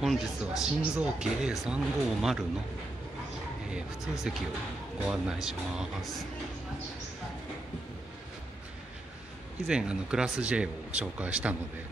本日は心臓機 A350 の、えー普通席をご案内します。以前あのクラス J を紹介したので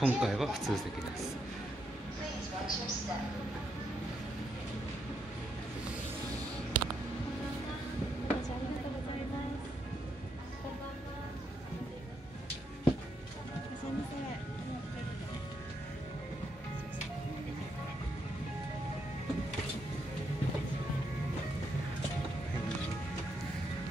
今回は普通席です。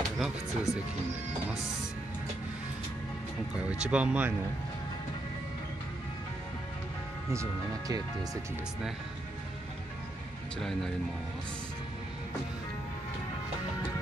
こちらが普通席になります。今回は一番前の 27K っていう席ですね。こちらになります。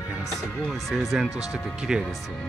いやすごい整然としてて綺麗ですよね。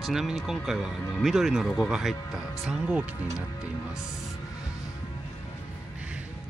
ちなみに今回はあの緑のロゴが入った3号機になっています。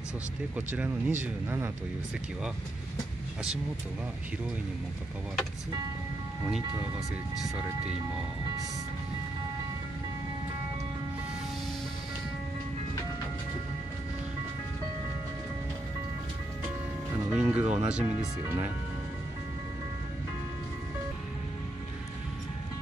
そしてこちらの27という席は足元が広いにもかかわらずモニターが設置されています。あのウイングがおなじみですよね。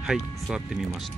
はい座ってみました、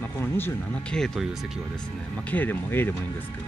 まあ、この 27K という席はですね、まあ、K でも A でもいいんですけど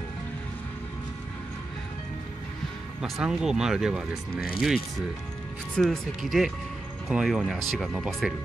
まあ、350ではですね唯一普通席でこのように足が伸ばせる。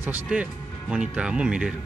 そしてモニターも見れる。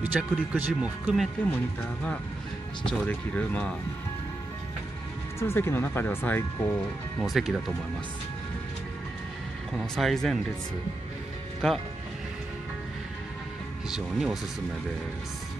離着陸時も含めてモニターが視聴できる。まあ普通席の中では最高の席だと思います。この最前列が非常におすすめです。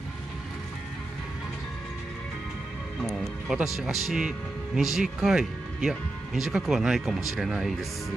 もう私足短い。いや短くはないかもしれないです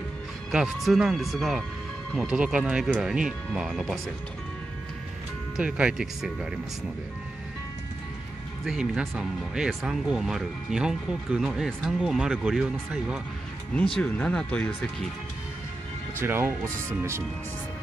が普通なんですがもう届かないぐらいに、まあ、伸ばせると。という快適性がありますので。ぜひ皆さんも A350 日本航空の A350 ご利用の際は27という席こちらをおすすめします。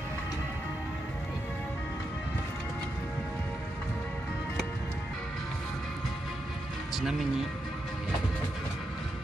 ちなみに、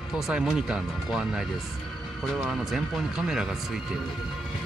え搭載モニターのご案内です。これはあの前方にカメラがついている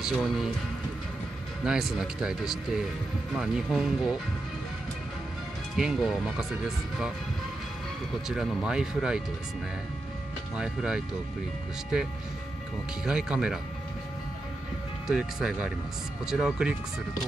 非常にナイスな機体でして、まあ、日本語言語はお任せですがこちらのマイフライトですね。マイフライトをクリックしてこの機外カメラという記載があります。こちらをクリックすると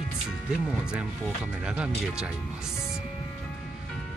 いつでも前方カメラが見れちゃいます。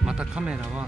またカメラは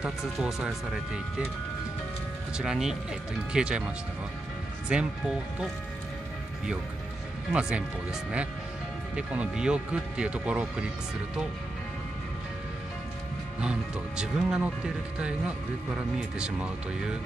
2つ搭載されていてこちらに、えっと、消えちゃいましたが前方と尾翼。今前方ですね。でこの尾翼っていうところをクリックするとなんと自分が乗っている機体が上から見えてしまうという、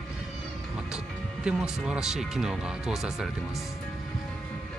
まあ、とっても素晴らしい機能が搭載されてます。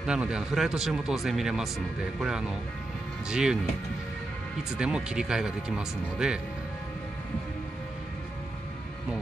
なのであのフライト中も当然見れますのでこれはあの自由にいつでも切り替えができますのでもう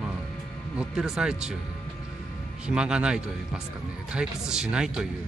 まあ乗ってる最中暇がないといいますかね退屈しないという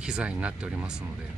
機材になっておりますので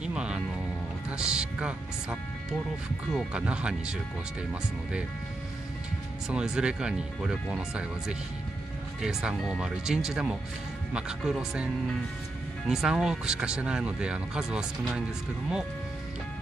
今あの確か札幌福岡那覇に就航していますのでそのいずれかにご旅行の際はぜひ A350 日でも、まあ、各路線23往復しかしてないのであの数は少ないんですけども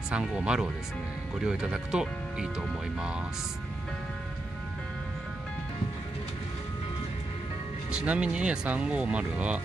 350をですねご利用いただくといいと思います。ちなみに A350 は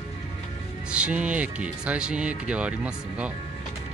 新鋭機最新鋭機ではありますが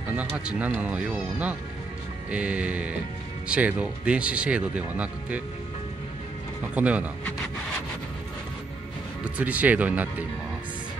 787のような、えーシェード電子シェードではなくて、まあこのような物理シェードになっています。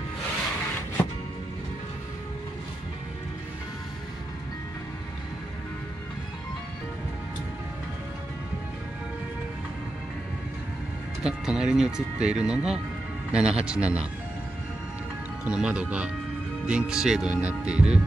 た隣に映っているのが787この窓が電気シェードになっている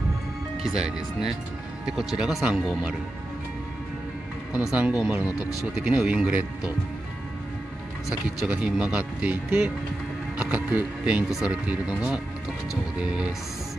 機材ですね。でこちらが350この350の特徴的なウィングレット。先っちょがひん曲がっていて赤くペイントされているのが特徴です。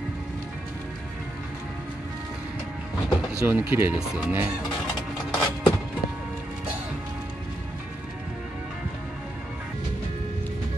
非常に綺麗ですよね。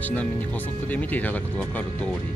ちなみに補足で見ていただくと分かる通り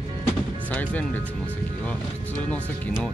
最前列の席は普通の席の、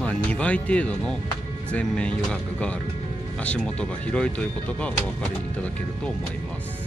まあ、2倍程度の前面余白がある。足元が広いということがお分かりいただけると思います、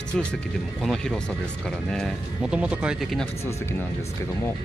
普通席でもこの広さですからね。もともと快適な普通席なんですけども、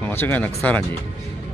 うん。間違いなくさらに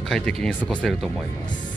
快適に過ごせると思います。